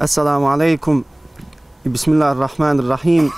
Assalamu alaikum i bismillahirrahmanirrahim.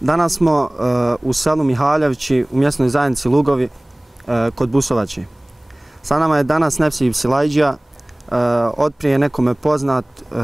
Danas smo uh, u selu Mihaljevići u mjesnoj zajednici Lugovi uh, kod Busovači. Sa nama je danas Nepsi Silajđija, uh, odprije nekome poznat uh,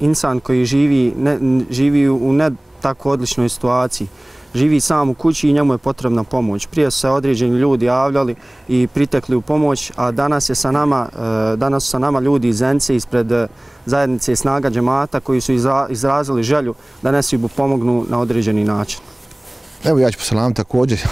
insan koji živi, ne, živi u ne tako odličnoj situaciji. Živi sam u kući i njemu je potrebna pomoć. Prije su se određeni ljudi javljali i pritekli u pomoć, a danas je sa nama, e, danas su sa nama ljudi iz Zence ispred e, zajednice snaga džemata koji su izrazili želju da Nesibu pomognu na određeni način. Evo ja ću posalam također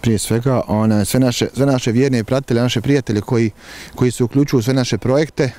prije svega ona, sve, naše, sve naše vjerne pratitelje, naše prijatelje koji, koji se uključuju u sve naše projekte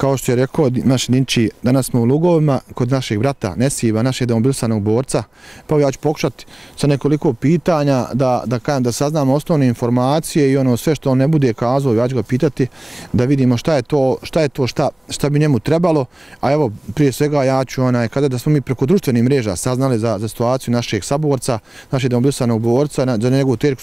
kao što je rekao naš Ninči, danas smo u Lugovima kod našeg brata Nesiva, našeg demobilisanog borca, pa ja ću pokušati sa nekoliko pitanja da, da kajem da saznamo osnovne informacije i ono sve što on ne bude kazao, ja ću ga pitati da vidimo šta je to, šta je to šta, šta bi njemu trebalo, a evo prije svega ja ću onaj, kada da smo mi preko društvenih mreža saznali za, za situaciju našeg saborca, našeg demobilisanog borca, na, za njegovu teriku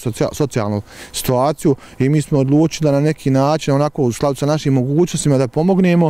socijal, socijalnu situaciju i mi smo odlučili da na neki način onako u skladu sa našim mogućnostima da pomognemo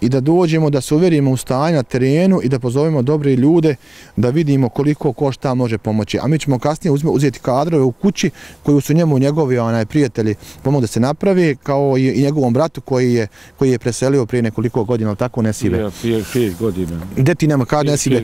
i da dođemo, da se uverimo u stanje na terenu i da pozovemo dobre ljude da vidimo koliko ko šta može pomoći. A mi ćemo kasnije uzeti kadrove u kući koji su njemu njegovi onaj, prijatelji pomogu da se napravi, kao i, njegovom bratu koji je, koji je preselio prije nekoliko godina, ali tako Nesibe? Ja, prije šest godina. Gde ti nema kad Nesibe?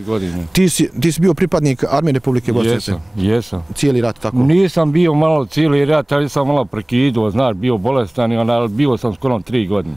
Ti si, ti si bio pripadnik Armije Republike Bosne? Jesam, jesam. Cijeli rat, tako? Nisam bio malo cijeli rat, ali sam malo prekiduo, znaš, bio bolestan, ali bio sam skoro tri godine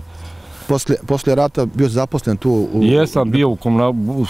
posle, posle rata bio zaposlen tu? U... Jesam bio u, komuna, u,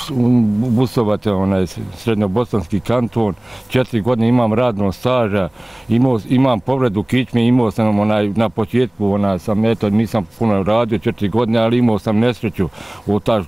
Busovate, onaj srednjobosanski kanton, četiri godine imam radno staža, imao, imam povredu kičme, imao sam onaj, na početku, onaj, sam, eto, nisam puno radio četiri godine, ali imao sam nesreću. U ta,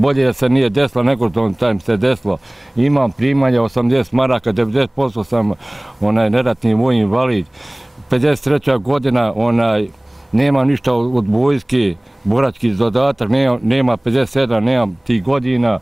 bolje da se nije desilo nego to taj se desilo. Imam primanja 80 maraka, 90% sam onaj neratni vojni invalid. 53. godina, onaj, nema ništa od vojske, borački dodatak, nema, nema 57, nema tih godina,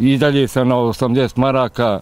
i dalje sam na 80 maraka,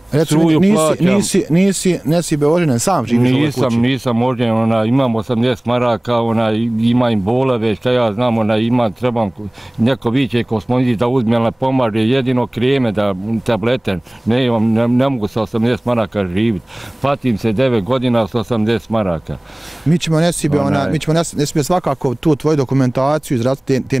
Reci mi, nisi, nisi, nisi, nisi Beožinen, sam živiš u ovoj kući? Nisam, nisam ožen, ona, imam 80 maraka, ona, ima im bolave, šta ja znam, ona, ima, trebam, neko viće ko smo da uzme, ali pomaže jedino kreme, da, tablete, ne, imam, ne, ne mogu sa 80 maraka živiti. Fatim se 9 godina sa 80 maraka. Mi ćemo Nesibe, ona, mi ćemo Nesibe svakako tu tvoju dokumentaciju, izraziti te, te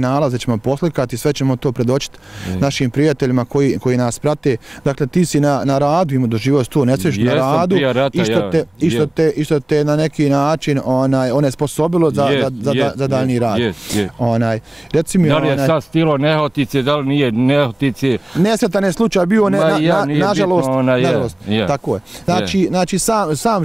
nalaze ćemo poslikati, sve ćemo to predočiti našim prijateljima koji, koji nas prate. Dakle, ti si na, na radu ima doživao sto nesreć na radu rata, i što te i što te i što te na neki način onaj one sposobilo za yes, za za, yes, za daljni rad. Yes, yes. Onaj reci mi da li je onaj sad stilo nehotice, da li nije nehotice? Nesretan je slučaj bio ne, na, ja, na, nažalost, ona, nažalost. Je, tako je. Znači, je. znači sam, sam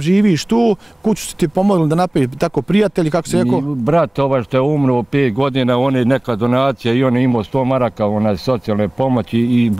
živiš tu, kuću su ti pomogli da napravi tako prijatelji, kako se rekao? Brat ovaj što je umro 5 godina, on je neka donacija i on je imao 100 maraka onaj, socijalne pomoći i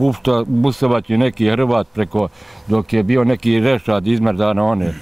busovaći neki Hrvat preko dok je bio neki rešad izmerdana one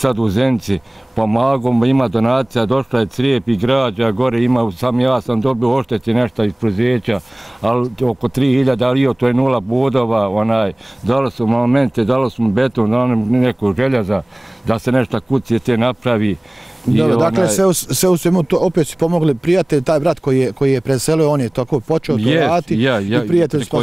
sad u Zenci pomagom, ima donacija, došla je crijep i građa, gore ima, sam ja sam dobio ošteti nešto iz prozeća, ali oko 3000, ali to je nula bodova, onaj, dalo su momente, dalo su beton, dalo neko željaza da se nešto kucije te napravi, Dobro, dakle, sve u, sve u svemu to opet su pomogli prijatelj, taj brat koji je, koji je preselio, on je tako počeo to yes, raditi ja, ja, i prijatelj su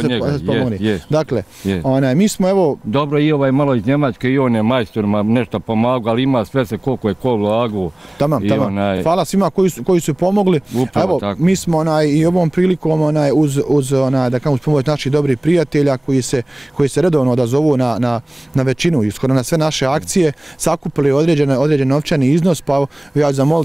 se pomogli. Yes, dakle, yes. onaj, mi smo evo... Dobro, i ovaj malo iz Njemačke, i on je majstor, ma nešto pomagao, ali ima sve se koliko je ko vlagu. Tamam, tamam. Onaj... Hvala svima koji su, koji su pomogli. Upravo, evo, tako. mi smo onaj, i ovom prilikom onaj, uz, uz onaj, da kažem, pomoć naših dobrih prijatelja koji se, koji se redovno odazovu na, na, na većinu i skoro na sve naše akcije, sakupili određene, određen novčani iznos, pa ja zamol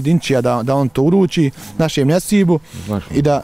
Dinčija da, da on to uruči našem Nesibu i da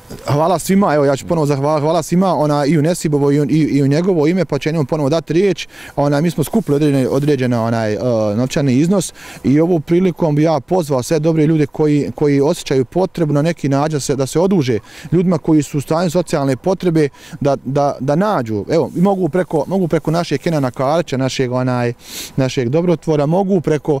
hvala svima, evo ja ću ponovo zahvala, hvala svima ona, i u Nesibovo i, i, i u njegovo ime, pa će njemu ponovo dati riječ. Ona, mi smo skupili određen, određen onaj, uh, novčani iznos i ovu prilikom bi ja pozvao sve dobre ljude koji, koji osjećaju potrebu na neki način se, da se oduže ljudima koji su u stanju socijalne potrebe da, da, da nađu. Evo, mogu preko, mogu preko našeg Kenana Karića, našeg, onaj, našeg dobrotvora, mogu preko,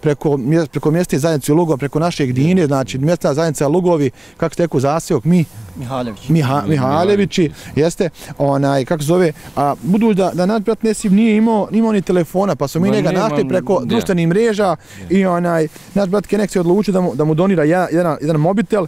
preko, preko mjestne zajednice Lugova, preko našeg Dine, znači mjesta zajednica Lugovi, kako ste rekao, zaseok, mi Mihaljević. Miha, Mihaljevići, jeste, onaj, kako zove, a budu da, da naš brat Nesiv nije imao, imao ni telefona, pa su mi njega našli preko da. društvenih mreža i onaj, naš brat Kenek se odlučio da mu, da mu donira jedan, jedan mobitel,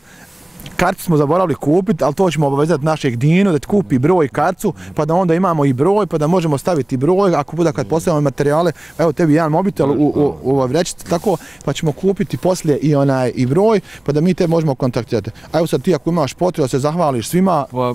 kartu smo zaboravili kupiti, ali to ćemo obavezati našeg Dinu da ti kupi broj kartu, pa da onda imamo i broj, pa da možemo staviti broj, ako bude kad postavimo materijale, evo tebi jedan mobitel u, u, u ovoj vrećici, tako, pa ćemo kupiti poslije i onaj i broj, pa da mi te možemo kontaktirati. A evo sad ti ako imaš potrebu, se zahvališ svima. Pa,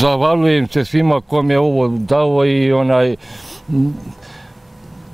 zahvalujem se svima kom je ovo dao i onaj,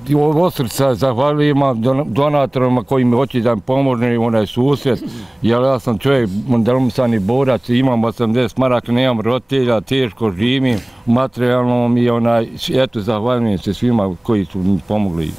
i ovo srca zahvaljujem donatorima koji mi hoće da mi pomožne onaj susret, jer ja sam čovjek delomisani borac, imam 80 maraka, nemam roditelja, teško živim, materijalnom i onaj, eto, zahvaljujem se svima koji su mi pomogli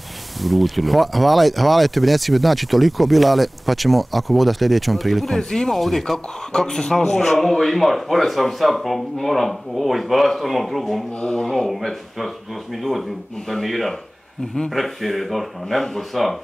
uručili. Hvala, hvala tebi, neci mi znači toliko bilo, ali pa ćemo, ako voda sljedećom prilikom. Bude zima ovdje, kako, kako se snalaziš? Moram ovo imaš, pored sam sad, pa moram ovo izbaciti onom drugom, ovo novom metu, to, to su mi ljudi donirali. -hmm. Prekšir je došla, ne mogu sam.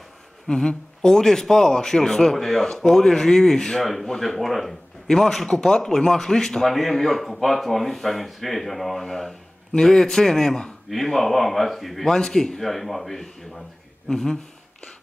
Mm -hmm. Ovdje spavaš, jel sve? Ovdje ja spavam. Ovdje živiš? Ja, ovdje boravim. Imaš li kupatlo, imaš li šta? Ma nije mi još kupatlo, ništa ni sređeno. Onaj. Ni WC nema? Ima vam vanjski WC. Vanjski? Ja, ima WC vanjski. Mm -hmm.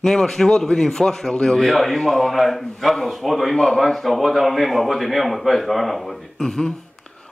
Nemaš ni vodu, vidim flaše, ali ove... Ja, ima onaj, gadno s vodom, ima vanjska voda, ali nema vode, nemamo 20 dana vode. Mm -hmm.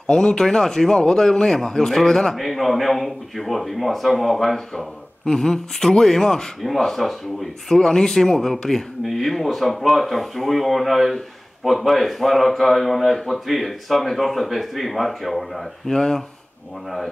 A unutra inače ima li voda ili nema? Ili sprovedena? Ne, nema, nema u kući vode, ima samo vanjska voda. Mhm. Mm struje imaš? Ima sa struje. Struje, a nisi imao vel prije? Imao sam plaćam struju onaj pod 20 maraka i onaj pod 3. Sad mi došla bez 3 marke onaj. Ja, ja. Onaj.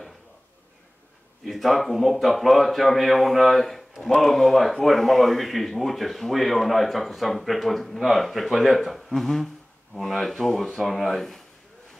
I tako mogu da plaćam je onaj malo me ovaj kvoren malo i više izvuče struje onaj kako sam preko, znaš, preko ljeta. Mhm. Mm onaj to sam onaj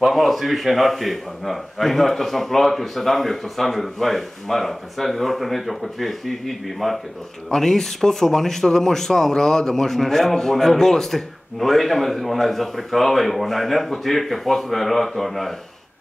Pa malo se više načepa, znaš. A mhm. inače sam platio 17, 18, 20 maraka. Sad je došlo neće oko 30 i dvije marke došlo. A nisi sposoban ništa da možeš sam rad, da možeš nešto? Ne mogu, ne. No, bolesti? Leđa me onaj zaprekavaju, onaj, ne mogu teške poslove rata, onaj.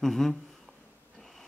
Mhm.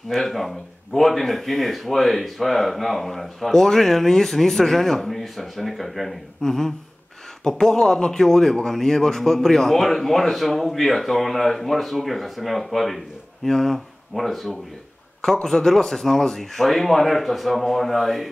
Ne znam, godine čini svoje i svoja, znam, onaj. Oženjen nisi, nisi ženio? Nisam, nisam se nikad ženio. Mhm. Pa pohladno ti ovdje, boga mi, nije baš prijatno. Mora, mora se ugrijati, onaj, mora se ugrijati kad se ne otpari. Ja, ja. Mora se ugrijati. Kako za drva se snalaziš? Pa ima nešto sam onaj,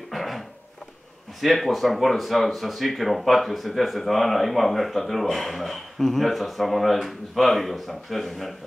sjekao sam gore sa, sa sikirom, patio se 10 dana, imam nešto drva, onaj, mm -hmm. nešto sam onaj, zbavio sam, sve nešto,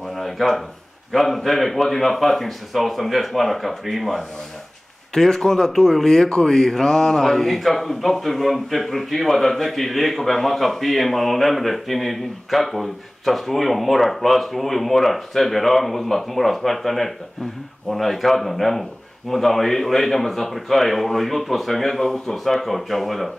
onaj, gadno. Gadno 9 godina patim se sa 80 maraka primanja, onaj. Teško onda tu i lijekovi i hrana. Pa i... nikako doktor te pročiva da neki lijekove maka pijem, ali ne mre ti ni kako sa strujom moraš plat struju, moraš sebe ranu uzmat, moraš svašta nešto. Uh mhm. -huh. Onaj gadno, ne mogu. Onda me leđa me zaprkaje, ono jutro sam jedva ustao sakao ča voda.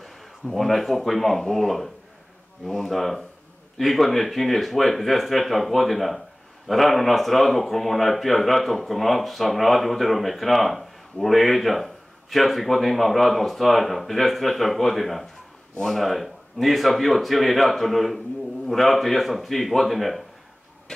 Uh -huh. Onaj koliko imam bolove. I onda i godine čini svoje 53. godina. Rano nas razvokom, onaj prijatelj ratov komandu sam radio, udarao me kran u leđa, četiri godine imam radnog staža, 53. godina, onaj, nisam bio cijeli rat, ono, u ratu jesam tri godine.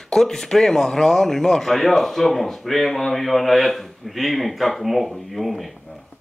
Ko ti sprema hranu, imaš? Pa ja sobom spremam i onaj, eto, živim kako mogu i umijem.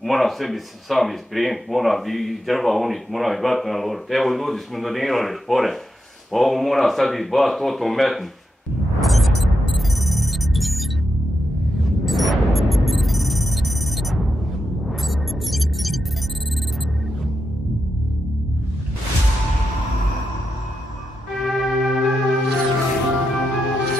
Moram sebi sam ispremiti, moram i drva uniti, moram i vatno naložiti. Evo ljudi smo donirali špore, pa ovo moram sad izbaciti, o tom metnuti.